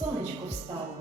сонечко встало,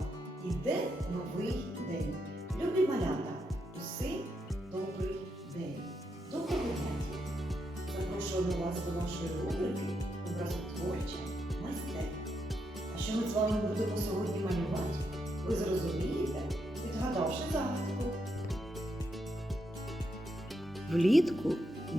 іде новий день. Любі малята, усім добрий день. Доброго дня! Запрошуємо вас до нашої рубрики Образотворча майстерня. А що ми з вами будемо сьогодні малювати? Ви зрозумієте, відгадавши загадку. Влітку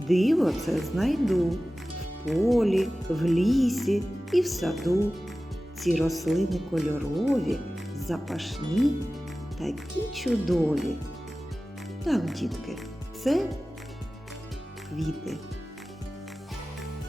диво це знайду в полі, в лісі і в саду. Ці рослини кольорові, запашні, такі чудові. Так, дітки, це квіти.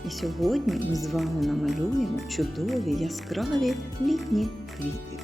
І сьогодні ми з вами намалюємо чудові яскраві літні квіти.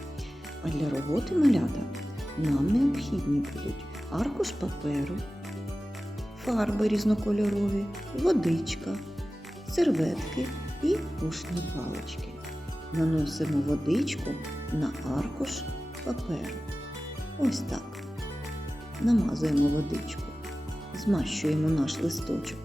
А для роботи малята нам необхідні будуть аркуш паперу, фарби різнокольорові, водичка, серветки і пушні палички. Наносимо водичку на аркуш паперу. Ось так. Намазуємо водичку, змащуємо наш листочок.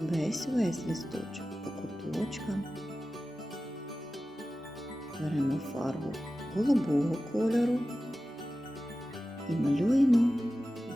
Весь весь листочок по куточкам. Беремо фарбу голубого кольору і малюємо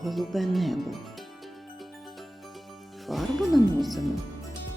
голубе небо. Фарбу наносимо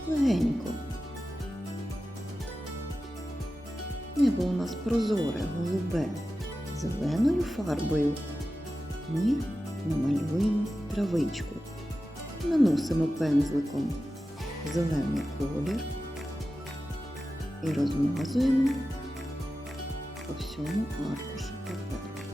легенько. Небо у нас прозоре, голубе. Зеленою фарбою ми намалюємо травичку. Наносимо пензликом зелений колір і розмазуємо по всьому аркушу паперу.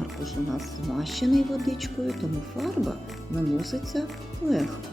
Аркуш у нас змащений водичкою, тому фарба наноситься легко.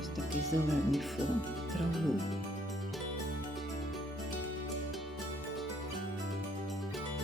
Ось такий зелений фон трави.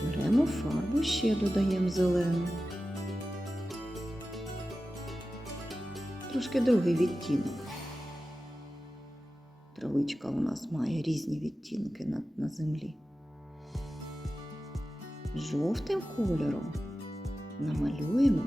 Беремо фарбу, ще додаємо зелену. Трошки другий відтінок. Травичка у нас має різні відтінки на, на землі. Жовтим кольором намалюємо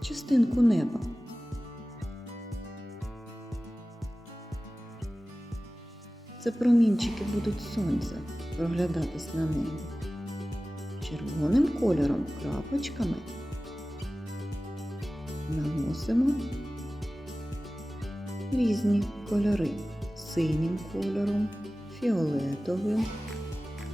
частинку неба. Це промінчики будуть сонця проглядатись на небі. Червоним кольором крапочками наносимо різні кольори синім кольором, фіолетовим.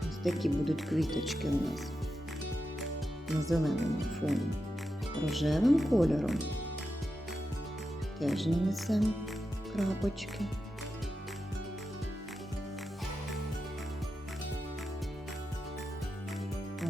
Ось такі будуть квіточки у нас на зеленому фоні. Рожевим кольором теж нанесемо крапочки.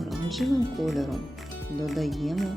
Оранжевим кольором додаємо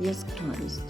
яскравість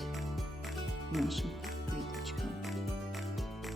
нашим.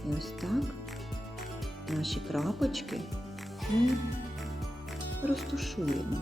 І ось так наші крапочки ми розтушуємо.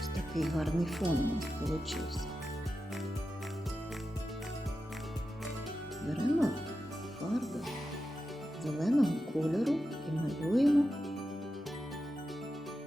Ось такий гарний фон у нас получився. Беремо фарбу зеленого кольору і малюємо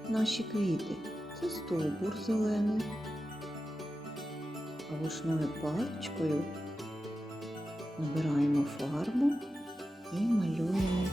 наші квіти. Це стовбур зелений. Вушною паличкою набираємо фарбу і малюємо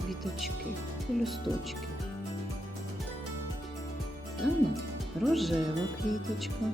квіточки, пелюсточки. Це у нас рожева квіточка.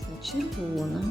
Це червона.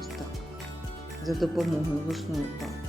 Ось так. За допомогою вушної палички.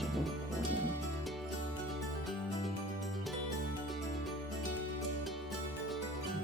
Оранжевого кольору.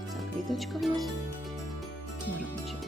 Ця квіточка в нас оранжева.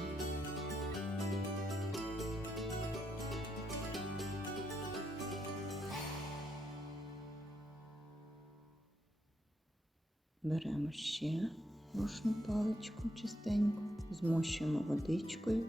Беремо ще рушну паличку чистеньку, змощуємо водичкою,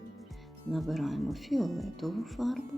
набираємо фіолетову фарбу,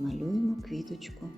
Малюємо квіточку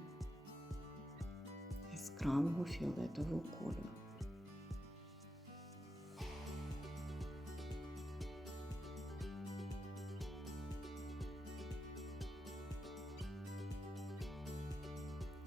яскравого фіолетового кольору.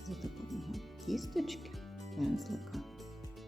За допомогою кісточки пензлика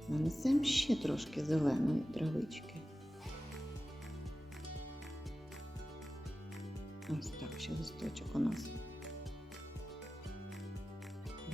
нанесемо ще трошки зеленої травички. Ось так ще листочок у нас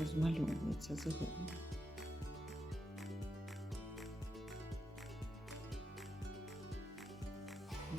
розмальовується зеленим.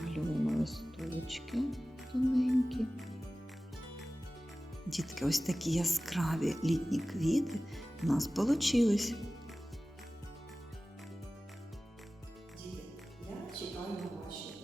Малюємо листочки тоненькі. Дітки, ось такі яскраві літні квіти у нас получились. Я чекаю на ваші